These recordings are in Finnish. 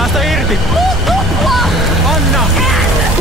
Päästä irti! Anna!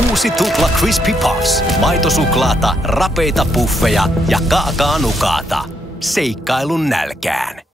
Uusi Tupla Crispy Puffs. Maitosuklaata, rapeita puffeja ja kaakanukaata. Seikkailun nälkään.